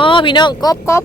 บ่พี่น้องกบกบ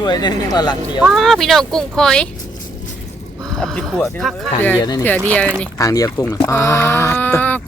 ด้วยนึงยังว่าหลังเดียวบ่พี่น้องกุ้งคอยอับที่ขวดพี่น้คัอกงคักทางเดียวนั่นเถื่นี่อเดียวนี่ทางเดียวกุ้งนะอ๋อ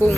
กุ้ง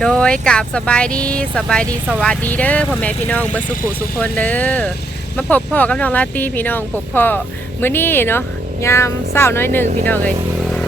โดยกับสบายดีสบายดีสวัสดีเด้อพ่อแม่พี่น้องเบดสุขุสุขคนเด้อมาพบพ่อกับน้องลาตีพี่น้องพบพ่อมื้อนี้เนาะยามเช้าน้อยหนึ่งพี่น้องเอ้ย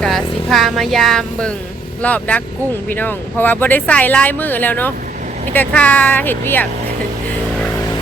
กะสิพามายามเบิ่ง รอบดักกุ้งพี่น้อง เพราะว่าบ่ได้ใส่ลายมือแล้วเนาะมีแต่ค่าเห็ดเวียก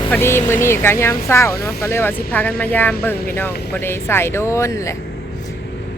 พอดีมื้อนี้ก็ยามเช้าเนาะก็เลยว่าสิพากันมายามเบิ่งพี่น้องบ่ได้ใส่โดนแหละ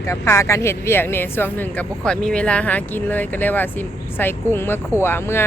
กับพากันเห็ดเวียกเนี่ยช่วงหนึ่งกับบุค่อยมีเวลาหากินเลยก็เลยว่าสิใส่กุ้งเมื่อขัวเมื่อ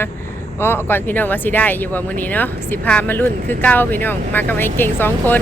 อ๋อก่อนพี่น้องว่าสิได้อยู่ว่ามื้อนี้เนาะสิพามารุ่นคือเก้าพี่น้อง มากับไอ้เก่งสองคน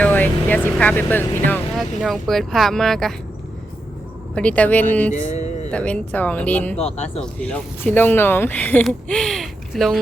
โดยเดี๋ยวสิพาไปเบิ่งพี่น้องถ้าพี่น้องเปิดภาพมากะพอดีตะเวน ตะเวนสองดินก็กระส่งสีลงสิลงหนอง ลง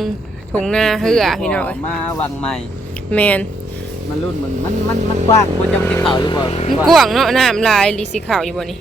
ถงนาเหือพี่น้องมาวังใหม่ แมนมันรุ่นมึงมันมันมันกว้างบนจำที่เขาหรือเปล่ามันกว้างเนาะน้ำลายลิสิขาวอยู่บ่นี่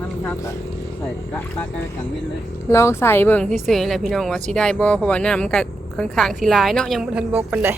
มันครับอะใส่กระปากกระกังเว้นเลยลองใส่เบิ่งที่ซื้อนี่แหละพี่น้องว่าสิได้บ่เพราะว่าน้ำมันก็ค่อนข้างสิหลายเนาะยังบ่ทันบกปานใด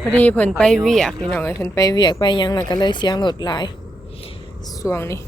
พอดีเพิ่นไปเวียกพี่น้องเอ้ยเพิ่นไปเวียกไปหยังแล้วก็เลยเสียงรถหลาย ช่วงนี้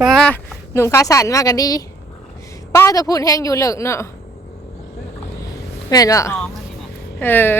ป้าหนุ่มคาสันมากันดี ป้าจะพูดแห้งอยู่เลิกเนาะแม่นบ่น้องนั่นนี่นะเออ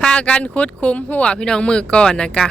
พากันคุดคุ้มหัวพี่น้องมือก่อนนะกะ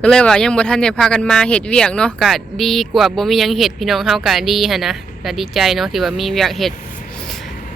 ก็เลยว่ายังบ่ทันได้พากันมาเฮ็ดเวียกเนาะก็ดีกว่าบ่มียังเฮ็ดพี่น้องเฮาก็ดีหั่นะก็ดีใจเนาะที่ว่ามีเวียกเฮ็ด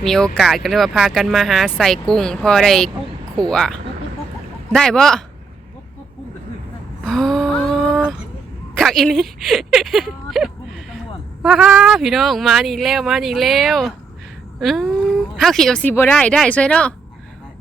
มีโอกาสก็เลยว่าพากันมาหาใส่กุ้งพอได้ขัว ได้บ่พอคักอีหลีว้าพี่น้องมาอีกแล้วมาอีกแล้วอืมเฮาคิดว่าสิบ่ได้ได้ซวยเนาะ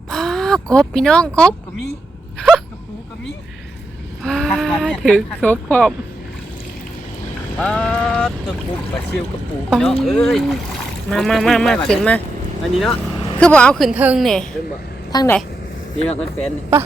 พ่อกบพี่น้องกบก็มีกระปูก็มีว้าถือครบพร้อมป้าดกระปูกระชิวกระปูเนาะเอ้ยมามามามาขึ้นมาอันนี้เนาะคือบ่เอาขึ้นเทิงเนี่ยเริ่มบ่ทางใดนี่ มันเป็นนี่ปะ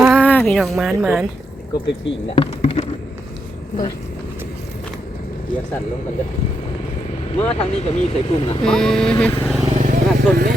ว้าพี่น้องมานมานก็ไปปิ่งแหละเบิ่งเรียกสั่นลงกันเด้อเมื่อทางนี้ก็มีใส่กุ้งนะอืมฮึน่าส่วนนี้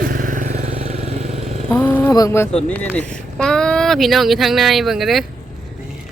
อ๋อเบิ่งเบิ่งส่วนนี้นี่นี่ป้าพี่น้องอยู่ทางในเบิ่งกันเด้อ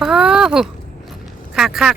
ป้าโหคักคัก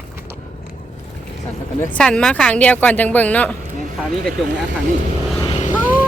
สั่นกันเด้อสั่นมาขางเดียวก่อนจังเบิ่งเนาะแม่นทางนี้กระจงนะทางนี้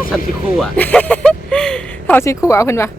สั่นสิคู่อะเขาสิขัวเพิ่นว่า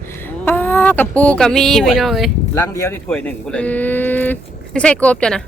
ป้ากระปูกระมีพี่น้องเอ้ยลังเดียวนี่ถ้วยหนึ่งกูเลยอืมไม่ใช่กบจ้ะนะ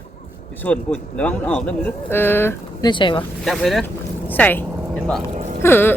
อยู่ส่วนปุ่นระวังมันออกนะมึงดูเออไม่ใช่วะจับไปเด้อใส่เห็นบ่เออ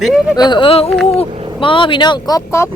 ดิเออเอออู้มอพี่น้องกบกบ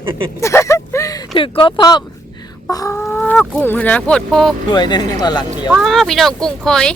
ถือกบพร้อมป้ากุ้งนะโพดโพถ้วยหนึงยังว่าลังเดียวป้าพี่น้องกุ้งคอย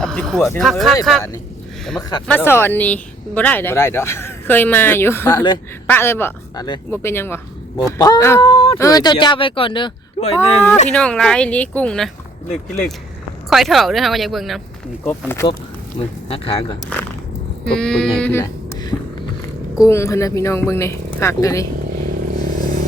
อับสิขวดพี่น้องคักเอ้ยคักบาทนี่ แต่มาขักมาสอนนี่บ่ได้เลยบ่ได้ดอกเคยมาอยู่ปะเลยปะเลยบ่ปะเลยบ่เป็นหยังบ่บ่ป้าอ้าวเอถ้วอยเจ้าเดียวเจ้าไปก่อนเด้อถ้วยหนึงป้าพี่น้องร้ายอีหลีกุ้งนะลึกลึกคอยเถาะเด้อค่ะว่าอยากเบิ่งนํมันกบมันกบมึงหักขางก่อนกบตัวใหญ่ขึ้นได้กุ้งหั่นน่ะพี่น้องเบิ่งนี่คักเลย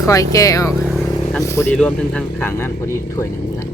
คอยแกะออกทั้งพอดีรวมทั้งทั้งขางนั่นพอดีถ้วยหนึงเลย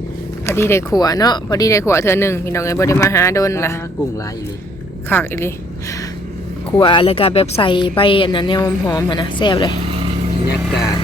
พอดีได้ขัวเนาะพอดีได้ขัวเธอหนึ่งพี่น้องเอ้ยบ่ได้มาหาโดนล่ะอ่ากุ้งลายอีหลี คักอีหลีขัวแล้วก็แบบใส่ไปอันนั้นแนวหอมๆหั่นนะแซ่บเลย บรรยากาศ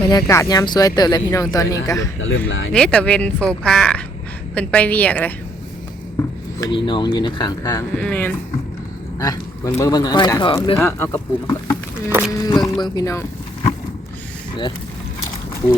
บรรยากาศยามสวยเติบเลยพี่น้องตอนนี้ก็จะเริ่มลายเด้ตะเวนโฟผ้าเพิ่นไปเวียกเลยพอดีน้องอยู่ในขางข้างแม่นอะเบิ่งเบิ่งเบิ่งปล่อยของเด้อ เอาเอากระปูมาก่อนอืมเบิ่งเบิ่งพี่น้อง เด้อปู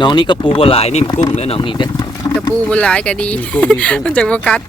น้องนี่กระปูบัวหลายนิ่มกุ้งเด้อน้องนี่เด้อกระปูบ่หลายก็ดี นิ่มกุ้งนิ่มกุ้งมันจังบ่กัด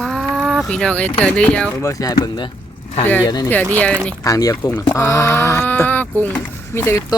ว้าพี่น้องเอ้ยเถื่อเดียวเบิ่งเบิ่งสิให้เบิ่งเด้อทางเดียวนั่นเถื่นี่อเดียวนี่ทางเดียวกุ้งน่ะอ๋อกุ้งมีแต่โต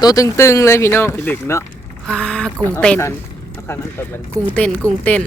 โตตึงๆเลยพี่น้องพี่ลึกเนาะว้ากุ้งเต้นเอาคันนั้นเปิดมันกุ้งเต้นกุ้งเต้น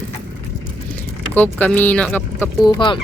กบก็มีเนาะกับกระปูพร้อม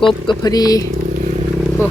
กบก็พอดีโอ้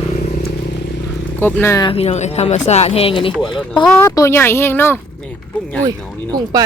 กบนาพี่น้องไอ้ธรรมศาสตร์แห้งกันนี่ขัวแล้วอ๋อเนาะตัวใหญ่แห้งเนาะแม่กุ้งใหญ่อุ้ยน้องนี่กุ้เนาะงไป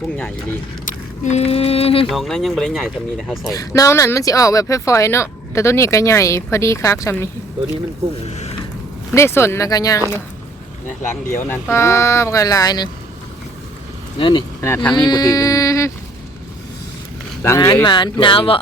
กุ้งใหญ่ดี อืมน้องนั้นยังบ่ได้ใหญ่ซำนี้นะเฮาใส่น้องนั่นมันสิออกแบบฝอยๆเนาะแต่ตัวนี้ก็ใหญ่พอดีคักซำนี้ตัวนี้มันกุ้งได้สนนะก็ย่างอยู่นนะหลังเดียวนั่นก็ปกลายหนึ่งเนี่ยนี่ขนาดทางนี้บ่ถึงหลังเดียวหมานหนาวบ่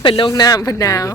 เพิ่นลงน้ำเพิ่นหนาว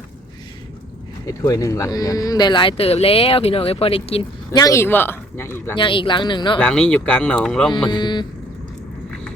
ไอ้ถ้วยหนึ่งหลังอืเดียวมได้หลายเติบแล้วพี่น้องไอ้พอได้กินย่างอีกบ่ยังอีกหลังย่างอีกหลังหนึ่งเนาะหลังนี้อยู่กลางหนองร่องมันอืม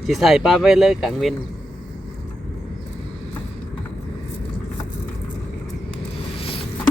สิใส่ป้าไว้เลยกลางเว้น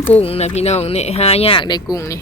กุ้งนะพี่น้องนี่หายากได้กุ้งนี่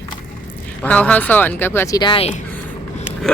เฮาเฮาสอนก็เพื่อสิได้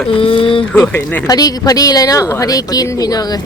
อืมถ้วยหนึ่งพอดีพอดีเลยเนาะถั่วพอดีกินพอดีพี่น้องเอ้ย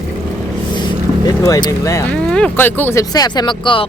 ได้ถ้วยหนึ่งแล้วอืมก้อยกุ้งแซ่บๆใส่มะกอก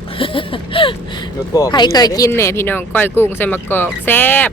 แล้วก็ใครเคยกินเนี่ยพี่น้องก้อยกุ้งใส่มะกอกแซ่บ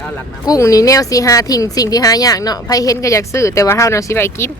เดี๋ยวไปเอาหลังน้ำกุ้งนี่แนวสีหาทิ้งสิ่งที่หายากเนาะไผเห็นก็อยากซื้อแต่ว่าเฮาเนาะสิไปกิน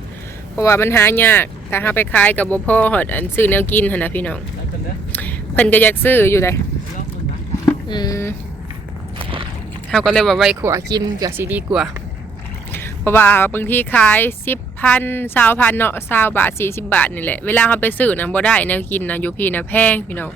เพราะว่ามันหายากถ้าเฮาไปขายกับบ่พอฮอดอันซื้อแนวกินหั่นน่ะพี่น้องเพิ่นก็อยากซื้ออยู่เลยอืมเฮาก็เลยว่าไว้ขัวกินก็สิดีกว่า เพราะว่าบางทีขาย10,000 20,000เนาะ20บาท40บาทนี่แหละ เวลาเฮาไปซื้อน่ะบ่ได้แนวกินน่ะอยู่พี่น่ะแพงพี่น้อง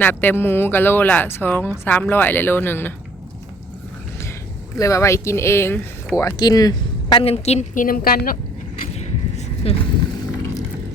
นับแต่หมูก็โลละ2 300เลยโลหนึงนะ เลยว่าไว้กินเองขัวกินปั้นกันกินกินน้ำกันเนาะ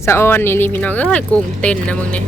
สะออนนี่ลีพี่น้องเอ้ยกุ้งเต้นนะมึงเนี่ย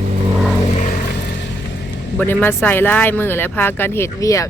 บนได้มาใส่ลายมือและพากันเห็ดเวียก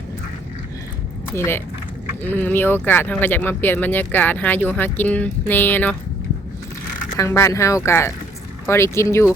นี่แหละมึงมีโอกาสทางก็อยากมาเปลี่ยนบรรยากาศหาอยู่หากินแน่เนาะทางบ้านเฮากะพอได้กินอยู่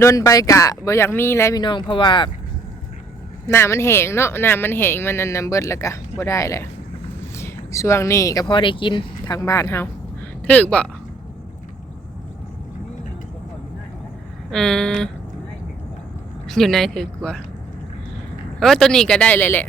โดนๆไปกะบ่อยากมีแล้วพี่น้องเพราะว่าหน้ำมันแห้งเนาะหน้ำมันแห้งมันอันน้ำเบิดแล้วกะบ่ได้แหละ ช่วงนี้ก็พอได้กินทางบ้านเฮาถึกบ่อืมอยู่ในถึกกว่าเออตัวนี้ก็ได้เลยแหละ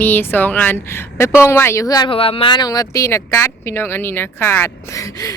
มีสองอัน ไปโปรงไว้อยู่เพื่อนเพราะว่าม้าน้องลาตีนะกัดพี่น้องอันนี้นะขาด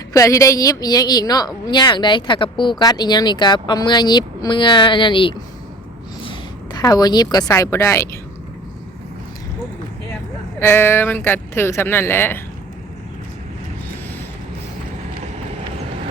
เพื่อที่ได้ยิบอีกยังอีกเนาะยากได้ถ้ากระปูกัดอีกยังนี่ก็เอาเมื่อยิบเมื่ออันนั้นอีก ถ้าว่ายิบก็ใส่บ่ได้ เออ มันกัดถือสำนันแหล้ว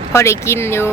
พอได้กินอยู่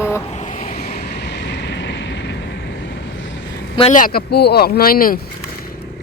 เมื่อเหลือกระปูออกน้อยหนึ่ง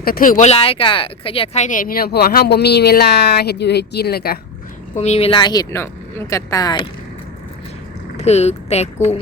ก็ถือบ่ร้ายกะอยากไข่แหน่ยพี่น้องเพราะว่าเฮาบ่มีเวลาเฮ็ดอยู่เฮ็ดกินเลยกะบ่มีเวลาเฮ็ดเนาะมันก็ตาย ถือแต่กุ้ง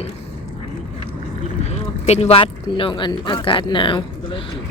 เป็นวัดน้องอันอากาศหนาว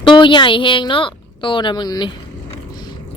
ตัวใหญ่แฮงเนาะโตนะมึงนี่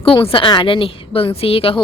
กุ้งสะอาดเลยนี่ เบิ่งซีกะโห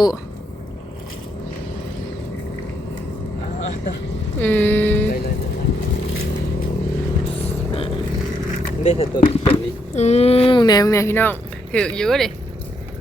อืมได้เลยได้ใส่ตัวนี้เขียนนี่อืมมึงแหน่มึงแหน่พี่น้องถือเยอะดิ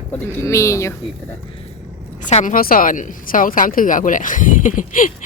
พอได้กินมีอยู่อีกก็ได้ซ้ำเขาสอนสองสามถือพูดแหละ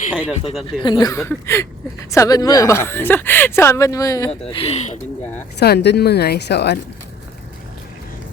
ให้เราตัวกันเถื่อนมันตดูอนเบิดสอนเป็นมือป่ะสอนเป็นมือแต่ละเถื่อนตอนกินยาสอนจนมือไอ้สอน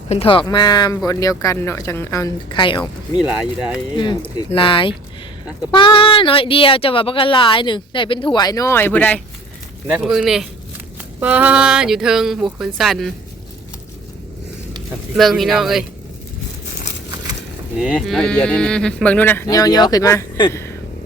เพิ่นถอกมาบนเดียวกันเนาะจังเอาไข่ออกมีหลายอยู่ได้อืมเอาไปถึงหลายนะก็ป้าน้อยเดียวจะว่าบักกะหลายหนึ่งได้เป็นถ้วยน้อยผู้ใดได้ผมเบิ่งนี่ป้าอยู่เทิงบุคคลสันเบิ่งพี่น้องเอ้ยนี่น้อยเดียวนี่นี่อืมเบิ่งดูนะน้อยเดีเงายวๆขึ้นมา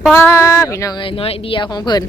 ป้าพี่น้องเอ้ยน้อยเดียวของเพิ่น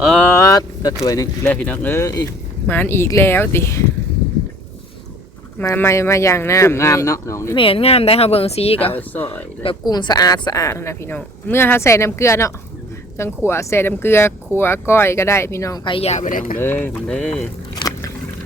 เออก็ถ้วยหนึงแล้วพี่น้องเอ้ยหมานอีกแล้วติ มามามาอย่างน้กุ้งงามเนาะน้องนี่แม่นงามได้เฮาเบิ่งสีก็เอาซอยเลยแบบกุ้งสะอาดสะอาดนะพี่น้อง เมื่อเฮาใส่น้ำเกลือเนาะจังขัวใส่น้ำเกลือขัวก้อยก็ได้พี่น้องใครอยากบ่ได้มันก็เลยมันเลย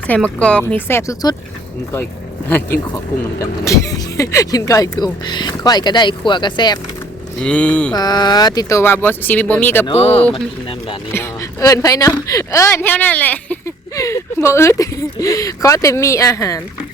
ใส่มะกอกนี่แซ่บสุดมันก็กินขอกุ้งเหมือนกันมันๆกินก้อยกุ้งก้อยก็ได้ขัวก็แซ่บนี่ว่าติดตัวว่าบ่สิมีบ่มีกับปู มากินน้ำบานนี่เนาะเอิ้นไผเนาะเอิ้นแถวนั้นแหละ บ่อึดขอแต่มีอาหารอืม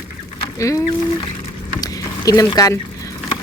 กินนำกัน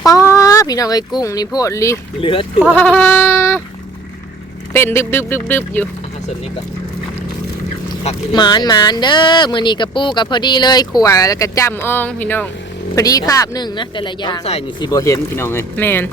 ป้าพี่น้องไอ้ยกุ้งนี่โพดลิเหลือตัวป้าเต้นดึบดึบดึบดึบอยู่อาหารส่วนนี้ก็ผักอีหมานหมานเด้อมื้อนี้กระปูกับพอดีเลยขวาแล้วก็จ้ำอ่องพี่น้องพอดีคาบหนึ่งนะแต่ละอต้อย่างงใส่นี่สิบ่เห็นพี่น้องเอ้ยแม่น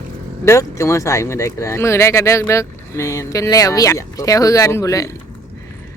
เด็กจะมาใส่มื้อใดก็ได้มือได้กระเดิกเดิก แม่นจนแล้วเวียกแถวเฮือนหมดเลย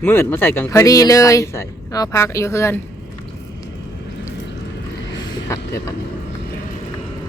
มืดมาใส่กลางคืนพอดีเลย ใส่เอาพักอยู่เพื่อน ผักเท่ากันนี่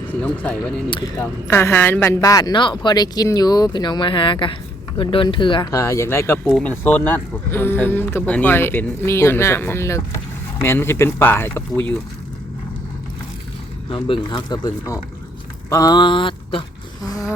สิต้องใส่ไว้ในนี่คือตามอาหารบ้านๆเนาะพอได้กินอยู่พี่น้องมาหากะโดนโดนๆเถื่อถ้าอยากได้กระปูมันโซนนั่นโซนเทิงอืมก็บ่อันนี้ค่อยมันเป็นมีกุ้งน้ำโดยเฉพาะมันเลิกแม่นมันจะเป็นป่าให้กระปูอยู่เอาเบิ่งเฮากระเบิ่งออกป๊าดตัว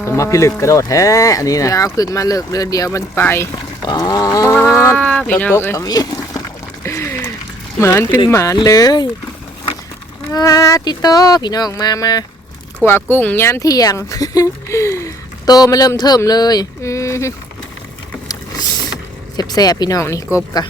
ผมมาพิลึกกระโดดแท้อันนี้นะยาวขึ้นมาเลิกเดือนเดียวมันไปป๊าว้าดพี่ตะน้องกกเอ้ยก็มีหมานเป็นหมานเลยอา ติโตพี่น้องมามาขัวกุ้งยามเที่ยง โตมาเริ่มเทิมเลยอืมแสบพี่น้องนี่กบกะ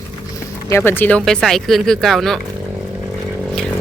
เดี๋ยวเพิ่นสิลงไปใส่คืนคือเก่าเนาะ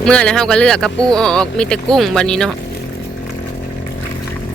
เมื่อแล้วเฮาก็เลือกกระปูออกมีแต่กุ้งบัดนี้เนาะ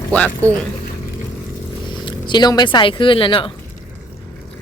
ขัวกุ้งสิลงไปใส่คืนแล้วเนาะ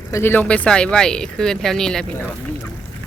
เพิ่นสิลงไปใส่ไว้คืนแถวนี้แหละพี่น้อง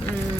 อืม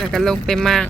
แล้วก็ลงไปมาก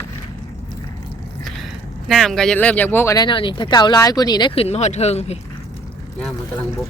น้ำก็จะเริ่มจากบกอันได้เนาะนี่ถ้าเก่าร้ายกว่านี้ได้ขึ้นมาหอดเทิงพี่ย่ามมันกำลังบก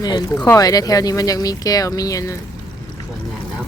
แม่นใส่กุ้งคอยได้แถวนี้มันยังมีแก้วมีอันนั้นส่วนใหญ่แล้ว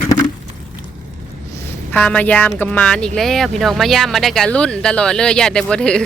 พามายามกับมานอีกแล้วพี่น้องมายามมาได้กับรุ่น ตลอดเลยญาติแต่บ่ถือ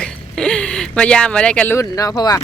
มายามมาได้กับรุ่นเนาะเพราะว่า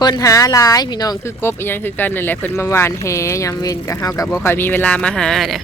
คนหาร้ายพี่น้องคือกบอหยังคือกันนั่นแหละเพิ่นมาหวานแหยามเว้นกับเฮากับบ่ค่อยมีเวลามาหาเนี่ย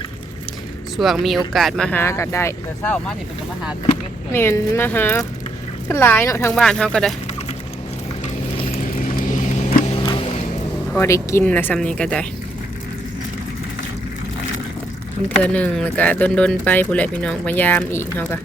ช่วงมีโอกาสมาหาก็ได้แต่เศร้ามานี่เป็นก็มาหาตะเก็ดเมนมาหาก็หลายเนาะทางบ้านเฮาก็ได้ พอได้กินละสำนี้ก็ได้มันเธอหนึ่งแล้วก็ดนๆไปผู้ใดพี่น้องพยายามอีกเฮาก็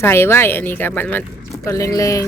ใส่ไว้อันนี้ก็บัดมาตอนแรง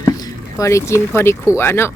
ๆพอได้กินพอได้ขัวเนาะ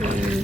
อืม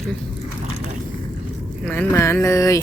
หมานๆเลย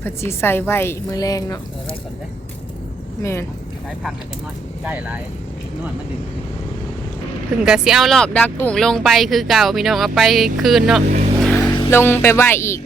ผัดซีใส่ไว้มือแรงเนาะเออไว้ก่อนเด้อแม่นหลายพังอาจจะน้อยใกล้หลายน้อยมาดึงเพึ่งกะสิเอารอบดักกุ้งลงไปคือเก่าพี่น้องเอาไปคืนเนาะลงไปไหวอีก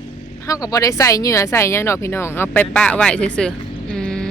เฮาก็บ่ได้ใส่เหงื่อใส่หยังดอกพี่น้องเอาไปปะไว้ซื่อๆอืม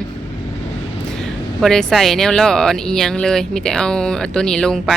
บ่ได้ใส่แนวล่ออีหยังเลย มีแต่เอาเอาตัวนี้ลงไป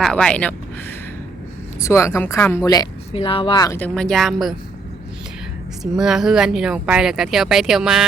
ปะไว้เนาะ ช่วงค่ำๆพู้นแหละ เวลาว่างจังมายามเบิ่งสิเมื่อเฮือนพี่น้องไปแล้วก็เที่ยวไปเที่ยวมา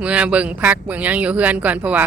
เมื่อเบิ่งพักเบิ่งยังอยู่เฮือนก่อนเพราะว่า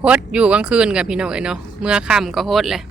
โฮดอยู่กลางคืนกับพี่น้องเอ้ยเนาะเมื่อค่ำก็โฮดเลย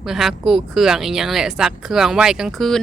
เมื่อหากู้เครื่องอีกอย่างแหละซักเครื่องไว้กลางคืน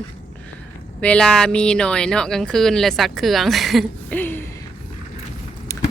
เวลามีหน่อยเนาะกลางคืนและซักเครื่อง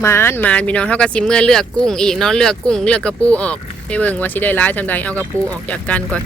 มานมานพี่น้องเขาก็สิเมื่อเลือกกุ้งอีกเนาะเลือกกุ้งเลือกกระปูออกไปเบิ่งว่าสิได้ร้ายทำใดเอากระปูออกจากกันก่อน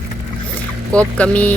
กบก็มี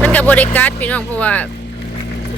มันกับบริการพี่น้องเพราะว่า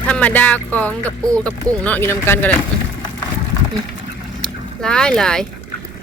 ธรรมดาของกระปูกับกุ้งเนาะอยู่นำกันก็เลยอืมหลายหลาย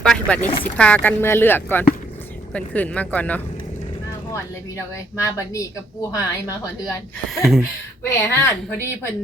ไปบัดนี้สิพากันเมื่อเลือกก่อนเพิ่นขึ้นมาก่อนเนาะมาหอนเลยพี่น้องเอ้ยมาบัดนี้กับปูหายมาหอนเดือนแหวห่านพอดีเพิ่น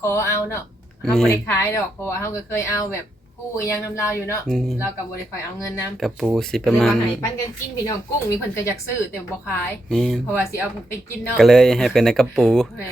ขอเอาเนาะเฮาบ่ได้ขายดอกเพราะว่าเฮาก็เคยเอาแบบ ผู้ยังน้ำลาวอยู่เนาะนี่เราก็บ่ได้ค่อยเอาเงินนำกระปูสิประมาณให้ปั้นกันกินพี่น้องกุ้งมีเพิ่นก็อยากซื้อแต่บ่ขาย นี่ เพราะว่าสิเอาไปกินเนาะก็เลยให้เป็นในกระปูแม่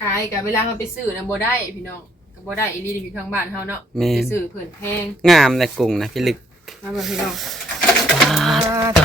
ขายกับเวลาเราไปซื้อนะบ่ได้พี่น้องก็บ่ได้อีหลีอยู่ทางบ้านเฮาเนาะแม่ไปซื้อเพิ่นแพงงามในกุ้งนะพี่ลึกมาเบ่งพี่น้อง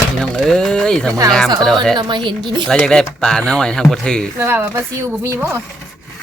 พี่น้องเอ้ยทำมงามกระโดดแท้เรามาเห็นกินนี่เราอยากได้ปลาน้อยทางบ่ถือแล้วว่าปลาซิวบ่มีบ่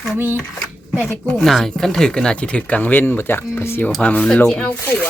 บ่มี แต่แต่กุ้งน่าคันถือก็น่าสิถือกลางเว้นบ่จักปลาซิวพามันเพิ่นลงสิเอาขัว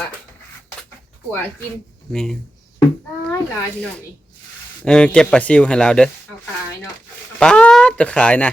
ขัวกินแม่หลายหลายพี่น้องนี่เออเก็บปลาซิวให้เราเด้อเอาขายเนาะป๊าดจะขายนะ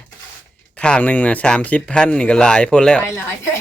ข้างหนึงน่ะ30,000นี่ก็หลายพ้นแล้วหลายหลายเด้อ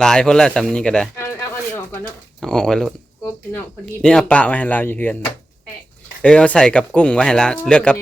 หลายพ้นแล้วจำนี้ก็ได้เอาเอาอันนี้ออกก่อนเนาะเอาออกไว้โลดกบพี่น้องพอดีนี่เอาปลาไว้ให้เราอยู่เฮือนแปะเออเอาใส่กับกุ้งไว้ให้เราเลือกกับ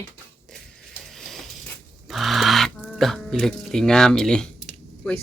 ปาดเด้อพี่ลึกที่งามอีหลี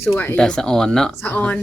สวยๆแต่สะอ่อนเนาะสะออน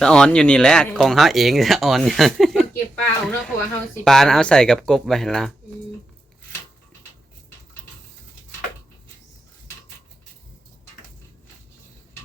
สะอ่อนอยู่นี่แหละของเฮาเองสะอ่อนเอาเก็บปลาของเนาะเพราะว่าเฮาสิปลาน่ะเอาใส่กับกบไว้ให้เราอืม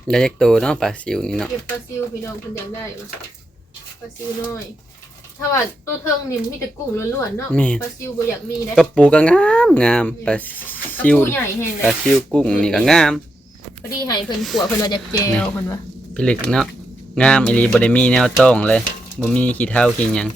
แล้วยักโตเนาะปลาซิวนี่เนาะเก็บปลาซิวพี่น้องเพิ่นอยากได้บ่ปลาซิวน้อยถ้าว่าตัวเทิงนี่มีแต่กุ้งล้วนๆเนาะปลาซิวบ่อยากมีได้กระปูก็งามงามปลากระซิวปูใหญ่แฮงเลปลายซิวกุ้งนี่ก็งาม พอดีให้เพิ่นขัวเพิ่นว่าจะแจวเพิ่นว่าพี่ลึกเนาะงามอีหลีบ่ได้มีแนวต้องเลยบ่มีขี้เถ้าขี้หยัง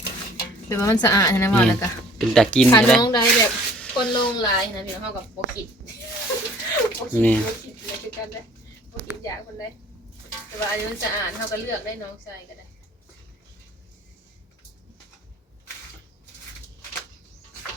แต่ว่ามันสะอาดนะว่าแล้วก็เป็นตากินถ้าอยู่เลย น้องได้แบบคนลงหลายนะพี่น้องเฮากับบ่คิดบ่คิดนี่ บ่คิดเลยคือกันได้บ่คิดอยากคนได้แต่ว่าอันนี้มันสะอาดเฮาก็เลือกได้น้องใส่ก็ได้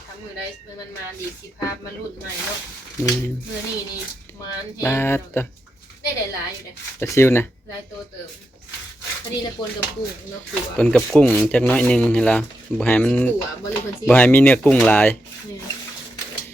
ถ้ามือใดมันมาดีสิภาพมารุ่นใหม่เนาะนี่มือนี่นี่ มันเห็บาดตัวได้ได้หลายอยู่เลยปลาซิวนะหลายตัวเติมพอดีละปนกับกุ้งเนาะขัวปนกับกุ้งจักหน้อยหนึงให้เราบ่ให้มันขัวบริเวณซีบ่ให้มีเนื้อกุ้งหลาย เนี่ย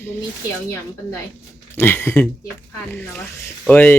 บุมีเขียวหยำปันใดเจ็บพันแล้ววะโอ้ย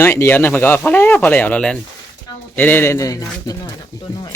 น้อยๆเดียวนะมันก็ว่าพอแล้วพอแล้วเราแล้วนี่เอาเด้เด้เด้เด้ตัวหน่อยเนาะตัวหน่อย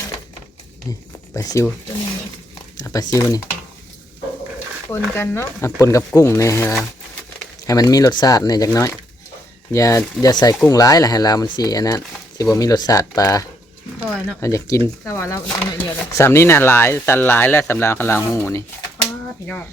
ปลาซิวตัวนี้เอาปลาซิวนี่ปนกันเนาะเอาปนกับกุ้งเนี่ยให้เรา ให้มันมีรสชาติเนี่ยจักหน้อย อย่าอย่าใส่กุ้งหลายล่ะให้เรามันสิอันนั้นสิบ่มีรสชาติปลาพอเนาะเราอยากกินแต่ว่าเราเอาหน่อยเดียวเลยสำนี้น่ะหลายตันหลายแล้วสำหรับของเราหูนี่อ้าพี่น้อง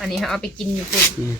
อันนี้เอาไปกินอยู่คุณอืม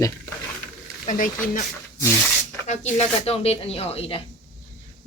เนี่ยปันได้กินเนาะอืมเรากินแล้วก็ต้องเด็ดอันนี้ออกอีกได้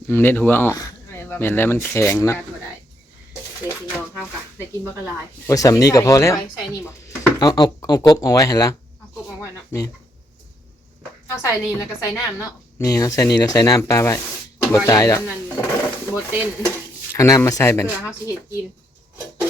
อืมเน็ดหัวออกอะไรว่าเม็นแล้วมันแข็งเนาะบ่ได้ เดี๋ยวสิน้องข้าวกะได้กินบักกะลายโอ้ยสำนี้ก็พอแล้ว ใส่นี่บ่เอาเอาเอากบเอาไว้ให้แล้วเอากบเอาไว้เนาะมีเอาใส่นี่แล้วก็ใส่น้ำเนาะมีเอาใส่นี่แล้วใส่น้ำปลาไว้บ่ตายดอกมันบ่เต้นเอาน้ำมาใส่บัดเพื่อเฮาสิเฮ็ดกิน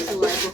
สวยบ่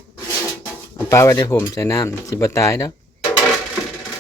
เอาปลาไว้ได้ผมใส่น้ำสิบ่ตายดอก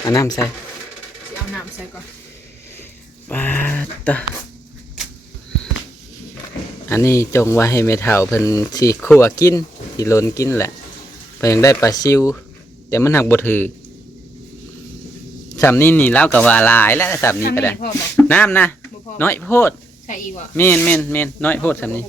เอาน้ำใส่สิเอาน้ำใส่ก่อนปลาตะ อันนี้จงไว้ให้แม่เฒ่าเพิ่นสิคั่วกินสิโลนกินแหละเพิ่นยังได้ปลาซิว แต่มันหักบ่ถือสำนี้นี่เล่ากับว่าหลายแล้วสำนี้ก็ได้ทำให้พ่อบ่น้ำนะบ่พอน้อยโพดใส่อีกบ่เม่นเม่นเม่นน้อยโพดสำนี้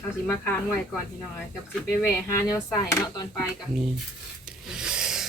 เอาสิมาค้างไว้ก่อนพี่น้องเอ้ยกับสิไปแหวะหาแนวใส่เนาะตอนไปกับนี่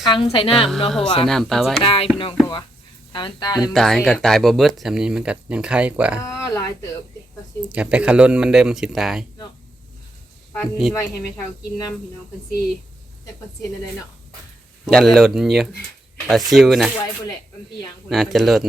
ค้างใส่น้ำเนาะเพราะว่าใส่น้ำปลาไว้มันสิตายพี่น้องเพราะว่า ถ้ามันตายมันแล้วตายแซ่ก็บตายบ่เบิดสำนี้มันก็ยังไข้กว่าอ้าหลายเติบดิปลาซิวอย่าไปขลนมันเดิมมันสิตาย ปันนิดไว้ให้แม่เฒ่ากินน้ำพี่น้องเพิ่นสิจักเปอร์เซ็นต์อะไรเนาะยันหล่นอยู่ปลาซิวนะสวยพุ่นแหละเป็นเพียงพุ่นน่าจะหล่น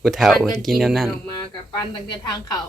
ผู้เฒ่ากินแนวนั้นออกมากับปั้นตั้งแต่ทางเขา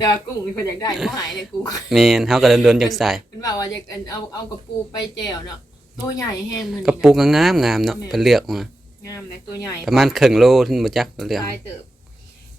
แต่ว่ากุ้งมีคนอยากได้ก็หายเลยกุ้งแม่นเฮาก็โดนๆจักใส่เป็นว่าว่าอยากเอาเอาเอากระปูไปแจ่วเนาะตัวใหญ่แห้งมือนี้กระปุกก็งามงามเนาะเพิ่นเลือกมา งามเลยตัวใหญ่ประมาณครึ่งโลถึงบ่จักเลือกปลายเติบ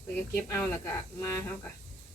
ไปก็เก็บเอาแล้วก็มาเฮาก็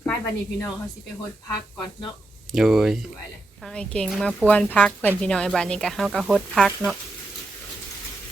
ป้ายบันนี้พี่น้องเขาสิไปโฮดพักก่อนเนาะโดยสวยเลย ทางไอ้เก่งมาพวนพักเพื่อนพี่น้องไอ้บ้านนี้ก็เฮาก็โฮดพักเนาะ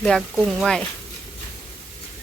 เลือกกุ้งไว้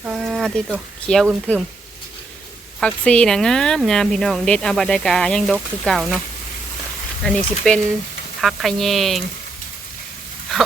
ว้าที่ตัวเขียวอึมทึมผักซีนะงามงามพี่น้องเด็ดเอาบาดกายังดกคือเก่าเนาะอันนี้สิเป็นพักขะแยง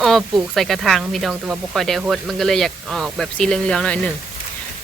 อ้อปลูกใส่กระถางพี่น้องแต่ว่าบ่ค่อยได้โฮดมันก็เลยอยากออกแบบสีเหลืองๆหน่อยหนึ่ง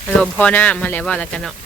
อารมณ์พ่อหน้ามาแล้วว่าแล้วกันเนาะ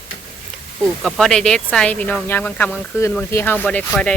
ปลูกกับพ่อได้เด็ดใส่พี่น้องยามกลางค่ำกลางคืนบางทีเฮาบ่ได้ค่อยได้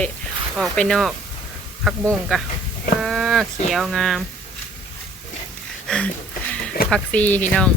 ออกไปนอกผักบงกะเขียวงามผักซีพี่น้อง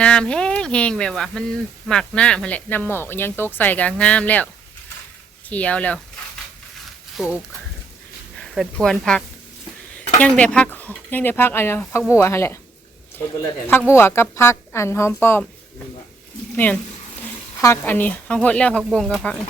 งามแห้งแห้งแบบว่า มันหมักหน้ามันแหละน้ำหมอกยังตกใส่กะงามแล้ว เขียวแล้วปลูกเกิดพวนพัก ยังได้พักยังได้พักอะไรนะพักบัวหั่นแหละพักบัวกับพักอันหอมป้อมแม่นพักอันนี้เขาหดแล้วพักบงกับพักอัน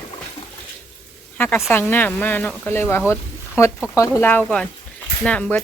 หักกระสังน้ำมาเนาะก็เลยว่าหดหดพอคอทุเล่าก่อนน้ำเบิด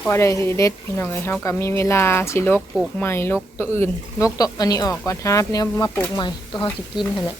พอได้เด็ดพี่น้องไอ้เขาก็มีเวลาสิลกปลูกใหม่ลกตัวอื่นลกตัวอันนี้ออกก่อนฮาร์ปเนี้ยมาปลูกใหม่ตัวเขาสิกินนั่นแหละ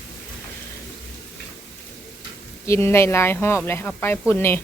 กินได้หลายหอบเลยเอาไปพุ่นเนี่ย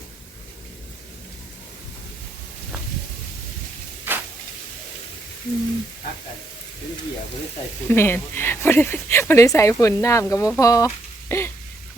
แม่นบ่ได้บ่ได้ใส่ฝุ่นน้ำกับบ่พอ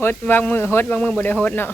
ฮดบางมือฮดบางมือบ่ได้ฮดเนาะ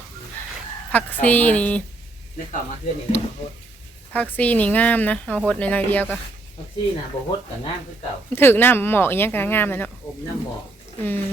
ผักซีนี่ได้เข้ามาเพื่อนนี่ได้โฮดผักซีนี่งามนะเอาฮดในน้อยเดียวก็บางที่นะบ่โฮดก็งามคือเก่าถึกน้ำหมอกอหยังก็งามเลยเนาะอมน้ำหมอกอืม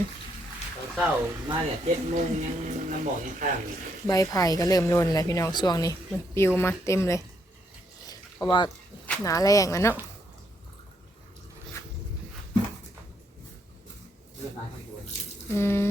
ตอนเช้ามาเนี่ย7โมงยังน้ำหมอกยังข้างอยู่ใบไผ่ก็เริ่มร่นแล้วพี่น้องช่วงนี้มันปลิวมาเต็มเลย เพราะว่าหนาแรงแล้วเนาะเริ่มมาข้างบนอืม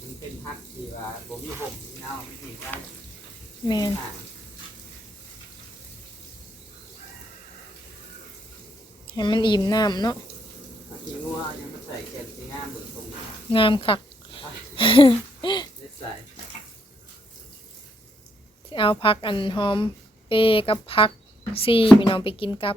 มันเป็นพักที่ว่าบ่มีห่มมีหนาวมีที่ว่าแม่นอ่าให้มันอิ่มน้ำเนาะผักขี้ งัวยังมาใส่แกนสีงามเบิ่งตรงนี้งามคักได้ใส่สิเอาพักอันหอมเปรย์กับพักซี่พี่น้องไปกินกับ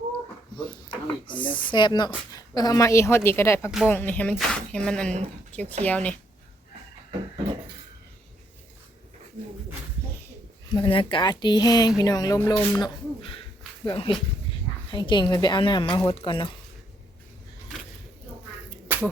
เบิ่งน้อีกคนเด้อแซ่บเนาะเออเอามาอีกฮอดอีกก็ได้ผักบงนี่ให้มันให้มันอันเขียวๆนี่บรรยากาศดีแห้งพี่น้องลมๆเนาะเบื้องพี่ให้เก่งไปไปเอาน้ำมาฮดก่อนเนาะโอ้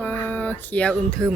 ว้าเขียวอึมทึม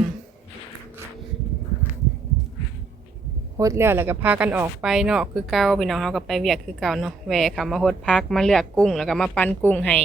ฮดแล้วแล้วก็พากันออกไปเนาะคือเก่าพี่น้องเขาก็ไปเวียกคือเก่าเนาะแหวะเขามาฮดพักมาเลือกกุ้งแล้วก็มาปั้นกุ้งให้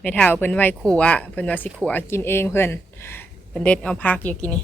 แม่เฒ่าเพิ่นไว้ขัวเพิ่นว่าสิขัวกินเองเพิ่นเพิ่นเด็ดเอาพักอยู่กินนี่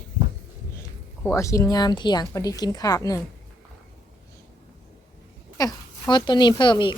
ขัวกินยามเที่ยงพอดีกินขาบหนึ่งเอ้าฮดตัวนี้เพิ่มอีก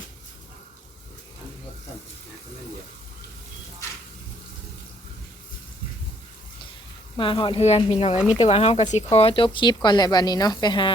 มาหอดเทือนพี่น้องเอ้ยมีแต่ว่าเฮาก็สิขอจบคลิปก่อนแหละบัดนี้เนาะไปหา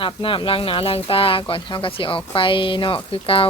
อาบน้ำล้างหน้าล้างตาก่อนเฮาก็สิออกไปเนาะคือเก่า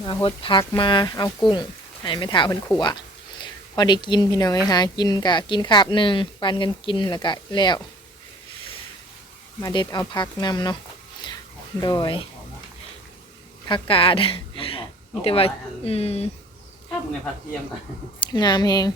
มาฮดพักมาเอากุ้งให้แม่ถาวเพิ่นขัวพอได้กินพี่น้องเลยหากินกะกินคาบหนึ่งปันกันกินแล้วก็แล้ว มาเด็ดเอาพักนำเนาะโดยผักกาดมีแต่ว่าอืมครับในพัดเทียมกันงามแฮง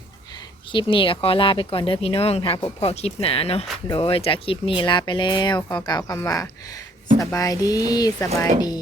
คลิปนี้ก็ขอลาไปก่อนเด้อพี่น้องถ้าพบพอคลิปหนาเนาะโดยจากคลิปนี้ลาไปแล้ว ขอกล่าวคำว่า สบายดีสบายดี